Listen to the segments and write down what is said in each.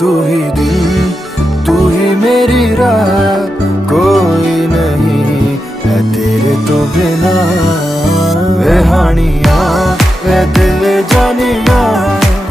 तू ही दिन तू ही मेरी राह, कोई नहीं है तेरे तो बिना। वे हानिया, वे दिल जानिया,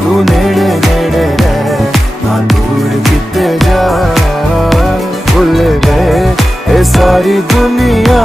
तू नेड़े नेड़े रह, ना दूर किते जा। भूल गए ये सारी दुनिया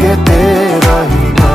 के तेरा ही ना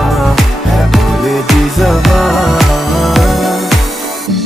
है भूले दी जबान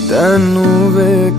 ਤੈਨੂੰ ਵੇਖ